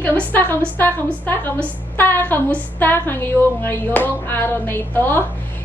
Kamusta, kamusta, kamusta, kamusta, kamusta ka ngayong, ngayong araw na ito?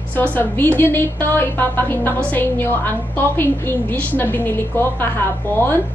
So, sa video na ito, ipapakita ko sa inyo ang talking English na binili ko kahapon.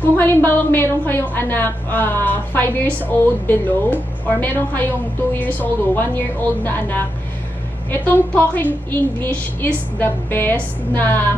Kung halimbawa meron kayong anak 5 years old below, or meron kayong 2 years old o 1 year old na anak, itong talking English is the best na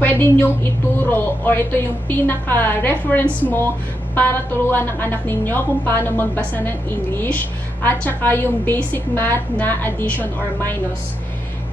pwede nyong ituro or ito yung pinaka-reference mo para turuan ng anak ninyo kung paano magbasa ng English at saka yung basic math na addition or minus.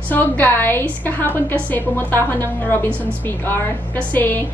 So guys, kahapon kasi pumunta ako ng Robinson's Big R kasi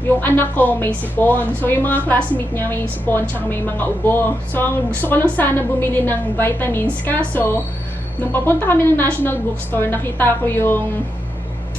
yung anak ko may sipon. So yung mga classmate niya may sipon tsaka may mga ubo. So ang gusto ko lang sana bumili ng vitamins kaso nung papunta kami ng National Bookstore, nakita ko yung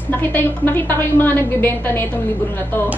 nakita, yung, nakita ko yung mga nagbebenta na libro na to.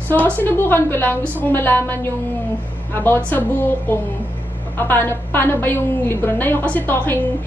So, sinubukan ko lang. Gusto kong malaman yung about sa book, kung pa- paano, paano ba yung libro na yun. Kasi talking,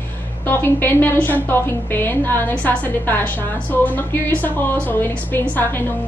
talking pen, meron siyang talking pen, ah, nagsasalita siya. So, na-curious ako. So, in-explain sa akin nung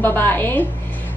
babae,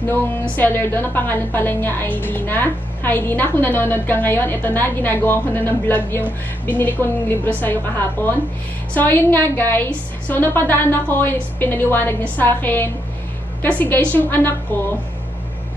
nung seller doon, ang pangalan pala niya ay Lina. Hi Lina, kung nanonood ka ngayon, ito na, ginagawa ko na ng vlog yung binili kong libro sa'yo kahapon. So, ayun nga guys. So, napadaan ako, pinaliwanag niya sa akin. Kasi guys, yung anak ko,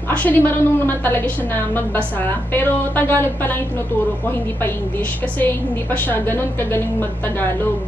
actually marunong naman talaga siya na magbasa. Pero Tagalog pa lang yung ko, hindi pa English. Kasi hindi pa siya ganun kagaling magtagalog.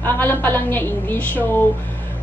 Ang alam pa lang niya English. So,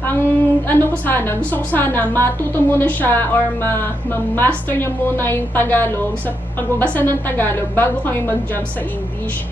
ang ano ko sana, gusto ko sana matuto muna siya or ma- ma-master niya muna yung Tagalog sa pagbabasa ng Tagalog bago kami mag-jump sa English.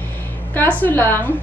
Kaso lang,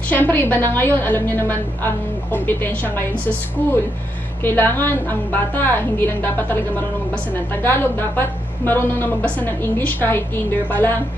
syempre iba na ngayon, alam niyo naman ang kompetensya ngayon sa school. Kailangan ang bata, hindi lang dapat talaga marunong magbasa ng Tagalog, dapat marunong na magbasa ng English kahit kinder pa lang.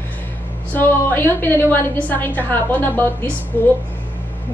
So, ayun, pinaliwanag niya sa akin kahapon about this book.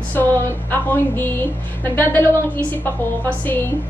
So, ako hindi, nagdadalawang isip ako kasi,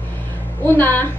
una,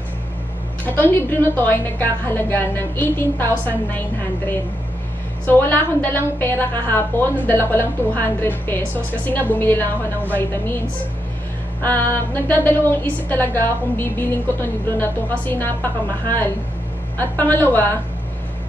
itong libro na to ay nagkakahalaga ng 18,900. So, wala akong dalang pera kahapon, dala ko lang 200 pesos kasi nga bumili lang ako ng vitamins. Ah, nagdadalawang isip talaga kung bibiling ko tong libro na to kasi napakamahal. At pangalawa,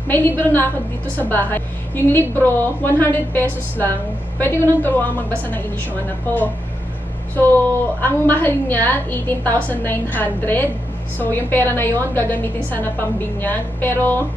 may libro na ako dito sa bahay. Yung libro, 100 pesos lang. Pwede ko nang turuan magbasa ng English yung anak ko. So, ang mahal niya, 18,900. So, yung pera na yon gagamitin sana pang binyag. Pero,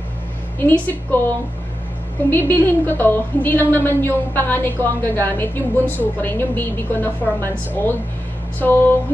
inisip ko, kung bibilhin ko to, hindi lang naman yung panganay ko ang gagamit, yung bunso ko rin, yung baby ko na 4 months old. So,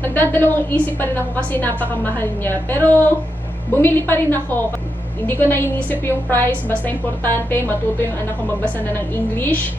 nagdadalawang isip pa rin ako kasi napakamahal niya. Pero, bumili pa rin ako. Hindi ko na inisip yung price, basta importante, matuto yung anak ko magbasa na ng English.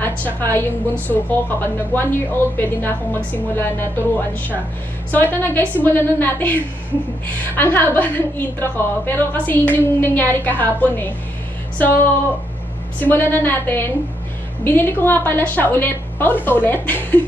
At saka yung bunso ko, kapag nag 1 year old, pwede na akong magsimula na turuan siya. So, ito na guys, simulan na natin. Ang haba ng intro ko. Pero kasi yun yung nangyari kahapon eh. So, simulan na natin. Binili ko nga pala siya ulit. Paulit-ulit.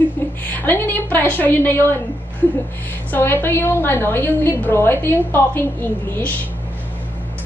Alam niyo na yung pressure, yun na yun. so, ito yung ano, yung libro. Ito yung Talking English.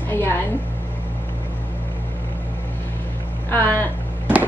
Ayan. Ah,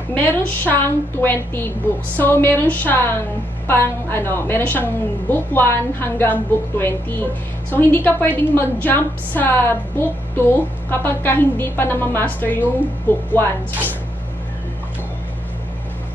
meron siyang 20 books. So, meron siyang pang ano, meron siyang book 1 hanggang book 20. So, hindi ka pwedeng mag-jump sa book 2 kapag ka hindi pa na master yung book 1.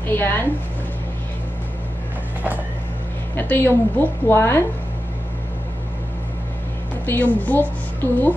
Ayan. Ito yung book 1. Ito yung book 2.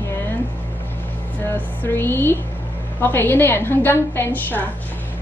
Ayan. 3. Okay, yun na yan. Hanggang 10 siya.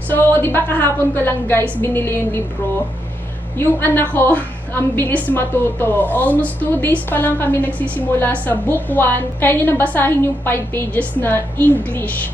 So, di ba kahapon ko lang guys, binili yung libro. Yung anak ko, ang bilis matuto. Almost 2 days pa lang kami nagsisimula sa book 1. Kaya niya nabasahin yung 5 pages na English.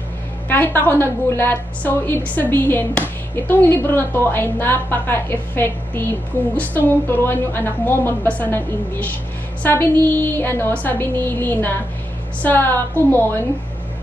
Kahit ako nagulat. So, ibig sabihin, itong libro na to ay napaka-effective kung gusto mong turuan yung anak mo magbasa ng English. Sabi ni, ano, sabi ni Lina, sa Kumon,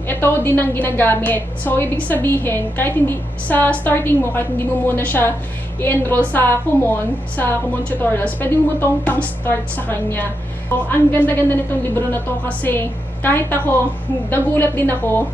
ito din ang ginagamit. So, ibig sabihin, kahit hindi, sa starting mo, kahit hindi mo muna siya i-enroll sa Kumon, sa Kumon Tutorials, pwede mo itong pang-start sa kanya. So, ang ganda-ganda nitong libro na to kasi kahit ako, nagulat din ako,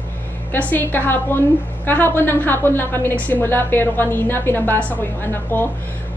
kasi kahapon, kahapon ng hapon lang kami nagsimula pero kanina pinabasa ko yung anak ko.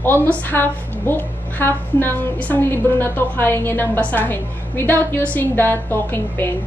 almost half book, half ng isang libro na to kaya niya nang basahin without using the talking pen.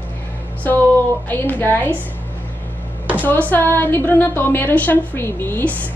So, ayun guys. So, sa libro na to, meron siyang freebies.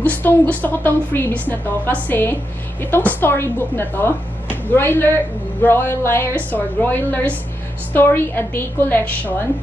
Gustong gusto ko tong freebies na to kasi itong storybook na to, Groiler, Groilers or Groilers Story a Day Collection,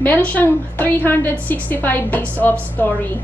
meron siyang 365 days of story.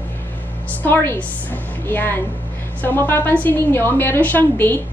Stories. Yan. So, mapapansin ninyo, meron siyang date.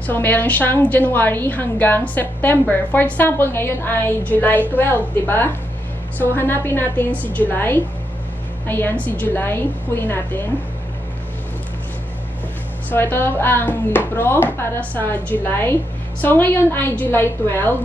So, meron siyang January hanggang September. For example, ngayon ay July 12, di ba? So, hanapin natin si July. Ayan, si July. Kunin natin. So, ito ang libro para sa July. So, ngayon ay July 12.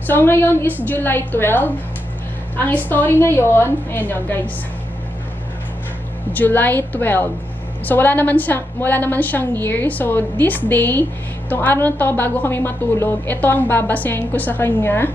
So, ngayon is July 12. Ang story ngayon, ayan nyo guys. July 12. So, wala naman siyang, wala naman siyang year. So, this day, itong araw na to, bago kami matulog, ito ang babasahin ko sa kanya.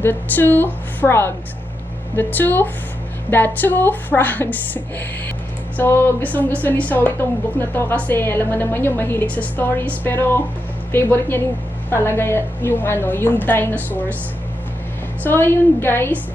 The Two Frogs. The Two, The Two Frogs. so, gustong gusto ni Zoe itong book na to kasi alam mo naman yung mahilig sa stories. Pero, favorite niya rin talaga yung ano, yung dinosaurs. So, ayun guys.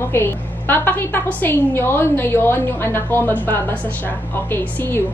Okay. Papakita ko sa inyo ngayon yung anak ko magbabasa siya. Okay, see you.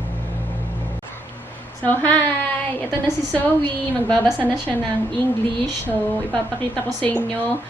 So, hi! Ito na si Zoe. Magbabasa na siya ng English. So, ipapakita ko sa inyo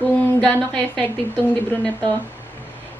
kung gaano ka-effective tong libro na to.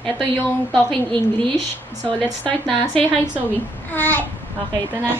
Ito yung Talking English. So, let's start na. Say hi, Zoe. Hi. Okay, ito na.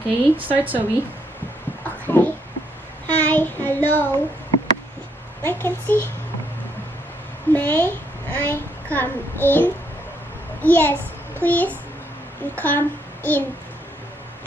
Okay, start, Zoe. Okay. Hi. Hello. I can see. May I come in? Yes, please come in.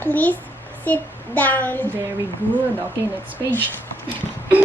Please sit down. Very good. Okay, next page.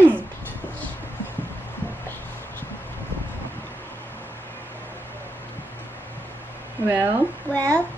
well, Well,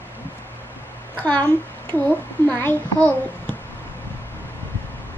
come to my home.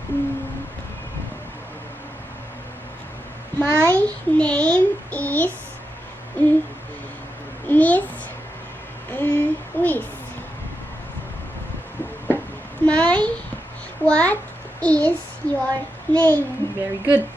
Mm. My name is mm, Miss mm, Wiss. My, what is your name? very good.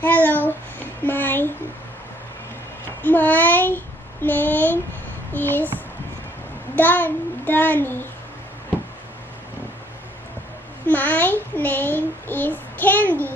Hello, my my name is Don Donny. My name is Candy.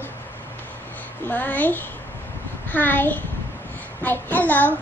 My hi hi hello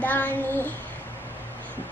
Donny.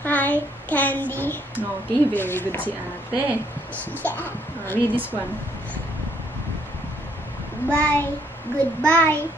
Hi Candy. Okay, very good si ate. Uh, read this one. Bye. Goodbye.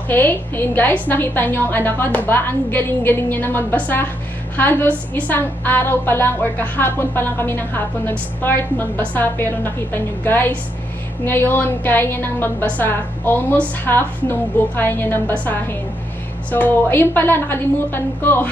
Okay, ayun guys, nakita nyo ang anak ko, di ba? Ang galing-galing niya na magbasa. Halos isang araw pa lang or kahapon pa lang kami ng hapon nag-start magbasa pero nakita nyo guys, ngayon kaya niya nang magbasa. Almost half nung book kaya niya nang basahin. So, ayun pala, nakalimutan ko.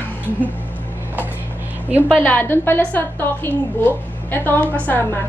Yung pala, dun pala sa talking book, ito ang kasama.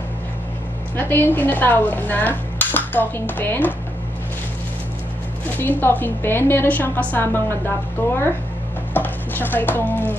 Ito yung tinatawag na talking pen. Ito yung talking pen. Meron siyang kasamang adapter. At saka itong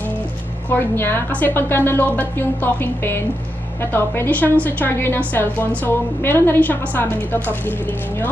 cord niya. Kasi pagka nalobat yung talking pen, ito, pwede siyang sa charger ng cellphone. So, meron na rin siyang kasama nito pag binili ninyo.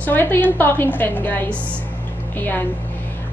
So, ito yung talking pen, guys. Ayan.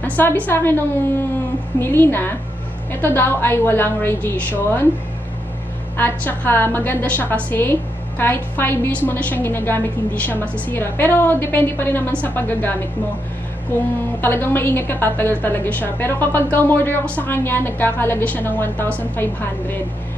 Ang sabi sa akin ng Milina, ito daw ay walang radiation. At saka maganda siya kasi kahit 5 years mo na siyang ginagamit, hindi siya masisira. Pero depende pa rin naman sa paggagamit mo. Kung talagang maingat ka, tatagal talaga siya. Pero kapag ka-order ako sa kanya, nagkakalaga siya ng 1,500.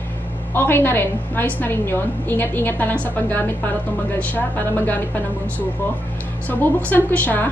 Okay na rin. Ayos na rin yon. Ingat-ingat na lang sa paggamit para tumagal siya, para magamit pa ng bunso ko. So, bubuksan ko siya.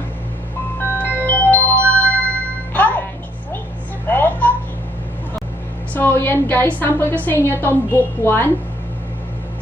Ayan. So, yan guys. Sample ko sa inyo itong book 1.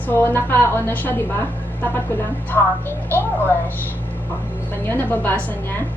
So, naka-on na siya, di ba? Tapat ko lang. Talking English. Oh, nyo, nababasa niya.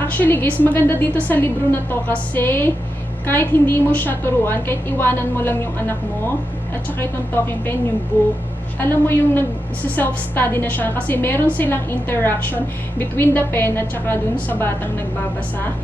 Actually guys, maganda dito sa libro na to kasi kahit hindi mo siya turuan, kahit iwanan mo lang yung anak mo, at saka itong talking pen, yung book, alam mo yung nag self-study na siya kasi meron silang interaction between the pen at saka dun sa batang nagbabasa.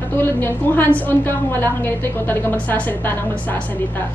Katulad niyan, kung hands-on ka, kung wala kang ganito, ikaw talaga magsasalita ng magsasalita.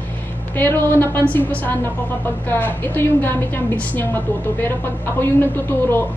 Pero napansin ko sa anak ko kapag ka, ito yung gamit niyang bilis niyang matuto. Pero pag ako yung nagtuturo,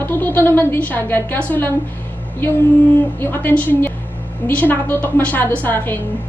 natututo naman din siya agad. Kaso lang, yung, yung attention niya, hindi siya nakatutok masyado sa akin.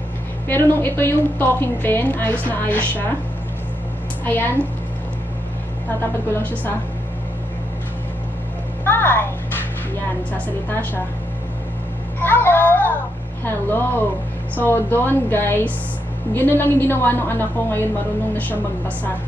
Pero nung ito yung talking pen, ayos na ayos siya. Ayan. Tatapad ko lang siya sa, Hi. yan, sasalita siya. Hello. Hello! So, doon guys, yun na lang yung ginawa ng anak ko. Ngayon, marunong na siya magbasa.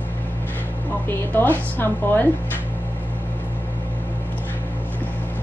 Okay, ito, sample.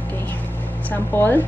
Okay, sample.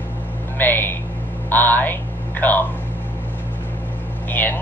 May I come in?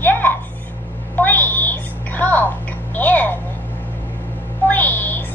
Yes. Please come in. Please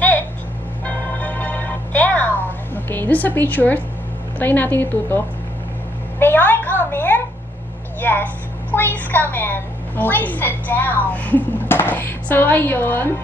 sit down. Okay, dun sa picture, try natin itutok. May I come in? Yes. Please come in. Please sit down. So, ayun.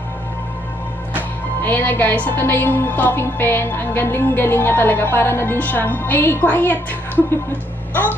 Ayan na guys, ito na yung talking pen. Ang galing-galing niya talaga. Para na din siyang, ay, quiet! A...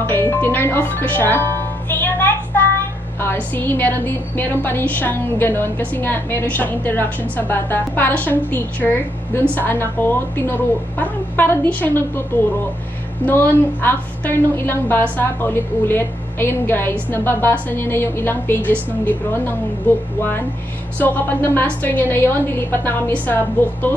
okay, tinurn off ko siya. See you next time. Ah, see, meron din meron pa rin siyang ganun kasi nga meron siyang interaction sa bata. Para siyang teacher dun sa anak ko, tinuro, parang para din siyang nagtuturo. Noon, after nung ilang basa, paulit-ulit, ayun guys, nababasa niya na yung ilang pages ng libro, ng book 1. So, kapag na-master niya na yon dilipat na kami sa book 2,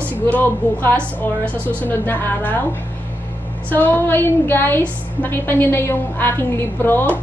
siguro bukas or sa susunod na araw. So, ayun guys, nakita niyo na yung aking libro.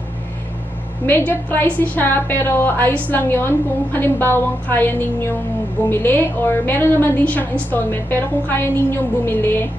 Medyo pricey siya, pero ayos lang yon kung halimbawang kaya ninyong bumili or meron naman din siyang installment. Pero kung kaya ninyong bumili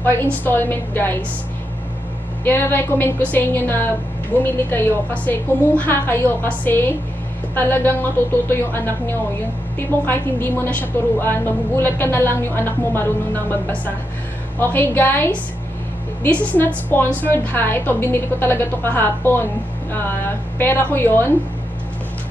or installment guys, i-recommend ko sa inyo na bumili kayo kasi kumuha kayo kasi talagang matututo yung anak nyo. Yung tipong kahit hindi mo na siya turuan, magugulat ka na lang yung anak mo marunong nang magbasa. Okay guys, this is not sponsored ha. Ito, binili ko talaga to kahapon. Ah, pera ko yon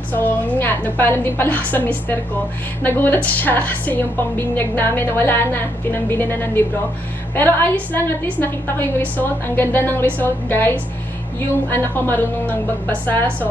So, nga, nagpaalam din pala sa mister ko. Nagulat siya kasi yung pambinyag namin wala na. Pinambili na ng libro. Pero ayos lang, at least nakita ko yung result. Ang ganda ng result, guys. Yung anak ko marunong nang magbasa. So,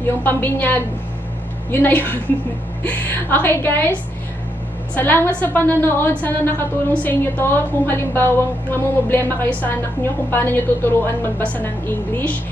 yung pambinyag, yun na yun. okay, guys. Salamat sa panonood. Sana nakatulong sa inyo to. Kung halimbawang mamumblema kayo sa anak nyo kung paano nyo tuturuan magbasa ng English,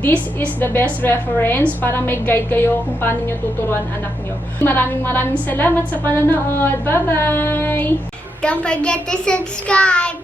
this is the best reference para may guide kayo kung paano nyo tuturuan anak nyo. Maraming maraming salamat sa panonood. Bye-bye! Don't forget to subscribe.